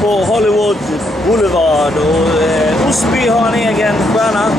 på Hollywood Boulevard och eh, Osby har en egen stjärna.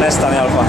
Nästan i alla fall.